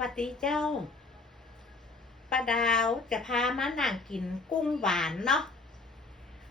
วัดดีเจ้าป้าดาวจะพามานั่งกินกุ้งหวานเนาะ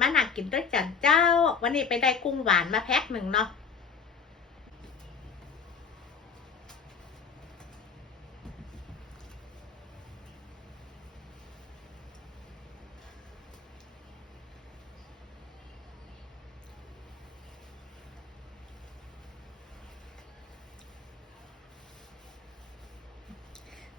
มานั่งกินด้วยจันเจ้า วันนี้ไปได้กุ้งหวานมาแพ็คหนึ่งเนาะ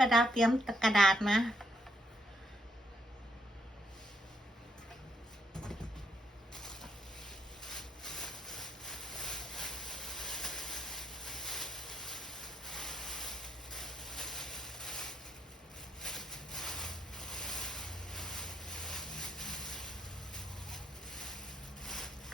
ป้าดาวเตรียมกระดาษมา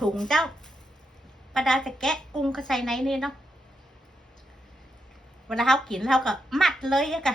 ถุงเจ้าป้าดาจะแกะกุ้งก็ใส่ในนี่เนาะเวลาเขากินเขาก็มัดเลยอะกะ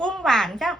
กุ้งหวานเจ้า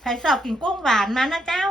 ใครชอบกินกุ้งหวานมานะเจ้า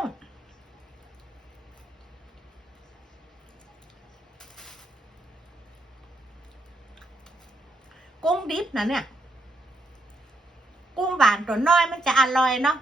กุ้งดิบนะเนี่ยกุ้งหวาน ตัวน้อยมันจะอร่อยเนาะ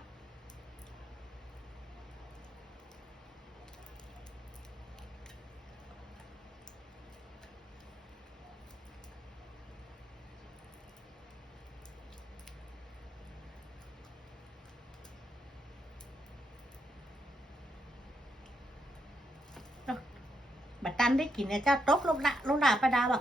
บัดตันได้กินเนี่ยเจ้าตกลูกละลูกละประดาบอ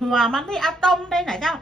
หัวมันไม่เอาต้มได้ไหนเจ้า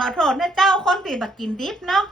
ขอโทษนะเจ้าคนที่บักกินดิบเนาะ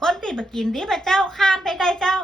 คนที่บักกินดิบอะเจ้าข้ามไปได้เจ้า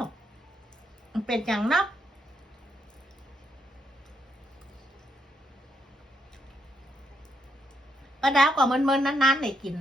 เป็นอย่างนาะป้าดาวก็เมินๆนานๆไหนกิน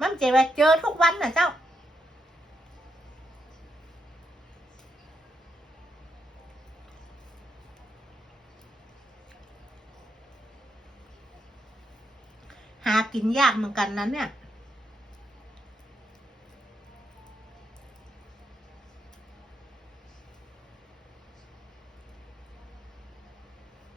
มันเจว่าเจอทุกวันน่ะเจ้า หากินยากเหมือนกันนั้นเนี่ย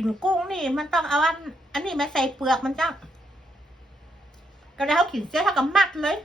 กินกุ้งนี่ มันต้องเอาอัน อันนี้มาใส่เปลือกมันจ้าก็ได้เขาขินเสียเท่ากับมัดเลย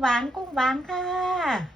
หวานกุ้งหวานค่ะ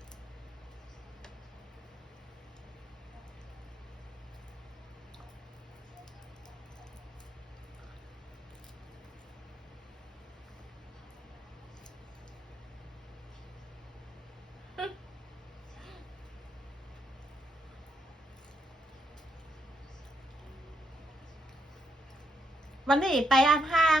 วันนี้ไปอันห้าง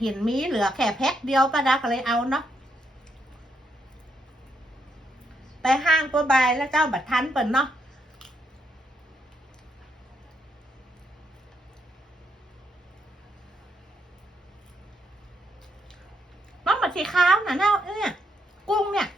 เห็นมีเหลือแค่แพ็คเดียวป้าดาก็เลยเอาเนาะไปห้างตัวบายแล้วเจ้าบัตรทันเปิ่นเนาะมันมันสีขาวนะเนาะเนี่ยกุ้งเนี่ย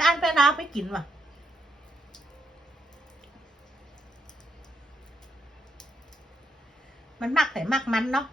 การไปร้าไปกินว่ะ มันมักแต่มักมันเนาะ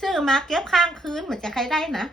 ซื้อมาเก็บข้างคืนเหมือนจะใครได้นะ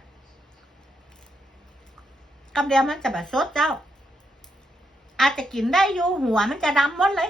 กำเดียวมันจะแบบสดเจ้า อาจจะกินได้อยู่หัวมันจะดำหมดเลย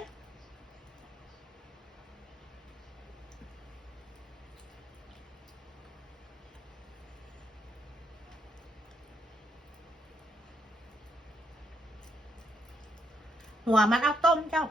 หัวมันเอาต้มเจ้า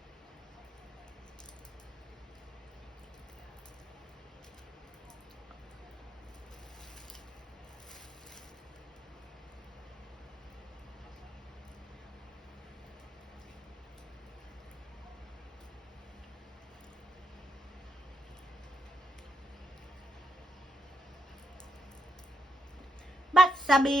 าบิ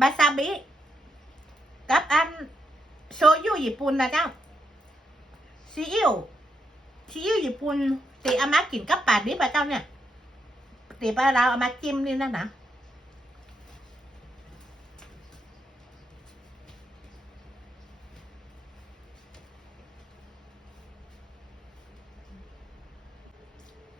บัตซาบิกับอันโชยุญี่ปุ่นนะเจ้าซีอิ๊วซีอิ๊วญี่ปุ่นตีอามากินกับปาดิบะเจ้าเนี่ยตีปลาเราเอามาจิ้มนี่นะนะ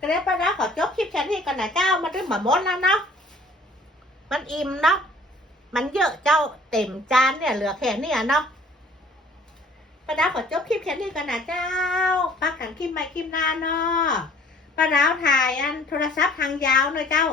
ก็เลยปลาเราขอจบคลิปแค่นี้ก่อนนะเจ้ามันเรื่องหมามดแล้วเนาะ มันอิ่มเนาะมันเยอะเจ้าเต็มจานเนี่ยเหลือแค่นี้เนาะป้าดาวขอจบคลิปแค่นี้กันนะเจ้าปักกันคลิปใหม่คลิปหน้าเนาะป้าดาวถ่ายอันโทรศัพท์ทางยาวหน่อยเจ้า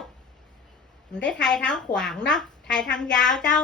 ไม่ได้ถ่ายทางขวางเนาะถ่ายทางยาวเจ้า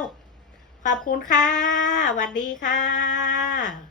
ขอบคุณค่ะสวัสดีค่ะ